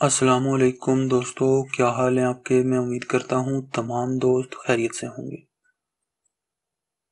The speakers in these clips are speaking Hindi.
असलकुम दोस्तों, क्या हाल है आपके? मैं उम्मीद करता हूँ तमाम दोस्त खैरियत से होंगे।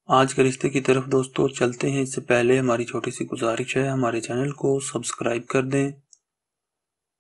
आज के रिश्ते की तरफ़ दोस्तों चलते हैं। इससे पहले हमारी छोटी सी गुजारिश है, हमारे चैनल को सब्सक्राइब कर दें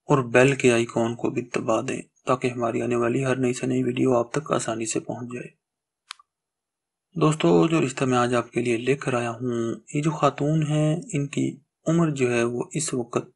और बेल के आइकॉन को भी दबा दें, ताकि हमारी आने वाली हर नई से नई वीडियो आप तक आसानी से पहुँच जाए। दोस्तों, जो रिश्ता मैं आज आपके लिए लेकर आया हूँ, ये जो खातून है, इनकी उम्र जो है वो इस वक्त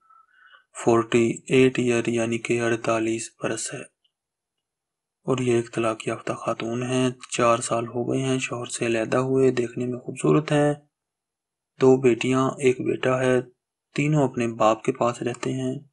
फोर्टी एट ईयर यानी कि अड़तालीस बरस है। और ये एक तलाक याफ्ता खातून है। चार साल हो गए हैं, शोहर से लैदा हुए, देखने में खूबसूरत हैं। दो बेटियाँ, एक बेटा है, तीनों अपने बाप के पास रहते हैं।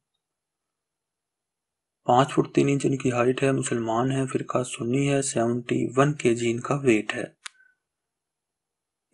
पाँच फुट तीन इंच इनकी हाइट है, मुसलमान है, फिरका सुन्नी है, सेवेंटी वन के जी इनका वेट है।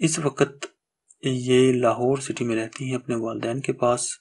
इस वक्त ये लाहौर सिटी में रहती हैं, अपने वालदेन के पास।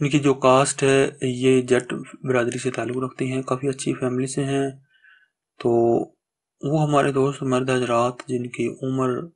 इनकी जो कास्ट है, ये जट बरदरी से ताल्लुक़ रखती हैं, काफ़ी अच्छी फैमिली से हैं। तो वो हमारे दोस्त मर्द हजरात, जिनकी उम्र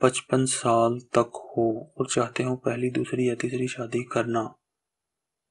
पचपन साल तक हो और चाहते हो पहली, दूसरी या तीसरी शादी करना,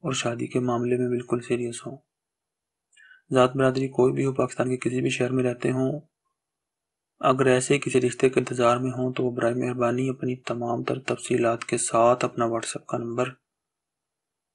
और शादी के मामले में बिल्कुल सीरियस हो। ज़ात बरदरी कोई भी हो, पाकिस्तान के किसी भी शहर में रहते हों, अगर ऐसे किसी रिश्ते के इंतज़ार में हों तो बर मेहरबानी अपनी तमाम तर तफसीत के साथ अपना व्हाट्सएप का नंबर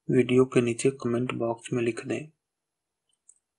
वीडियो के नीचे कमेंट बॉक्स में लिख दें।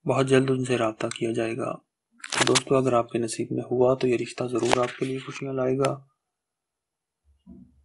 बहुत जल्द उनसे रबता किया जाएगा। तो दोस्तों, अगर आपके नसीब में हुआ तो ये रिश्ता ज़रूर आपके लिए खुशियाँ लाएगा।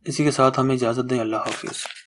इसी के साथ हमें इजाज़त दें। अल्लाह हाफिज़।